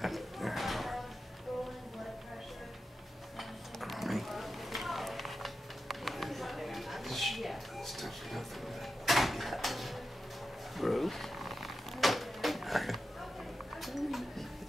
Bro.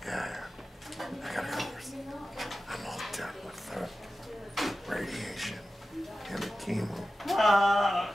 yeah, I got others. I'm all done with the radiation and the chemo. Ah.